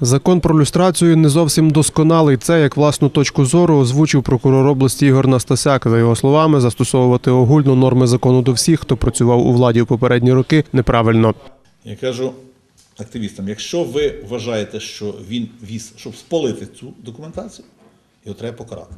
Закон про люстрацію не зовсім досконалий. Це як власну точку зору озвучив прокурор області Ігор Настасяк. За його словами, застосовувати огульно норми закону до всіх, хто працював у владі у попередні роки, неправильно. Я кажу активістам: якщо ви вважаєте, що він віз, щоб спалити цю документацію, його треба покарати.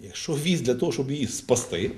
Якщо віз для того, щоб її спасти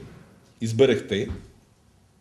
і зберегти,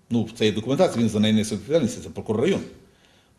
ну, в цій документації він за неї несе відповідальність, це прокурор району,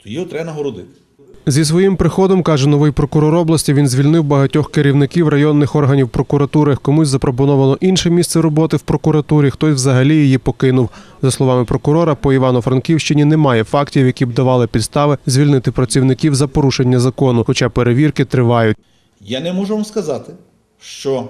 то його треба нагородити. Зі своїм приходом каже новий прокурор області. Він звільнив багатьох керівників районних органів прокуратури. Комусь запропоновано інше місце роботи в прокуратурі, хтось взагалі її покинув. За словами прокурора, по Івано-Франківщині немає фактів, які б давали підстави звільнити працівників за порушення закону, хоча перевірки тривають. Я не можу вам сказати, що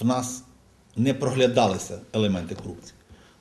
в нас не проглядалися елементи корупції.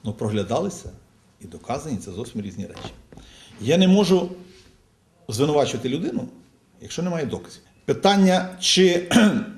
Ну проглядалися і доказані це зовсім різні речі. Я не можу звинувачувати людину, якщо немає доказів. Питання, чи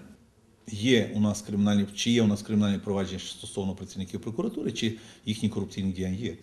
є у нас кримінальні, чи є у нас кримінальні провадження стосовно працівників прокуратури, чи їхні корупційні діяння є.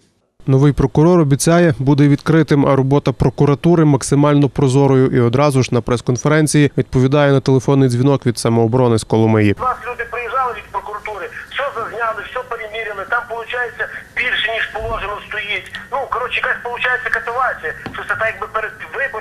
Новий прокурор обіцяє, буде відкритим, а робота прокуратури максимально прозорою і одразу ж на прес-конференції відповідає на телефонний дзвінок від самооборони з Коломиї. У нас люди приїжджали від прокуратури, все зазняли, все переміряли. Там виходить більше ніж положено стоїть. Ну коротше, якась виходить катавація. Що це так якби перед виборами щось в цьому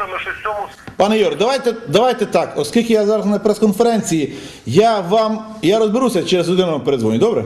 Пане Юр, давайте, давайте так, оскільки я зараз на прес-конференції, я вам я розберуся через годину передзвоню, добре?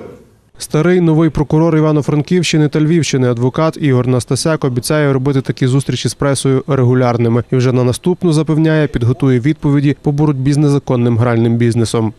Старий новий прокурор Івано-Франківщини та Львівщини, адвокат Ігор Настасяк обіцяє робити такі зустрічі з пресою регулярними і вже на наступну запевняє, підготує відповіді по боротьбі з незаконним гральним бізнесом.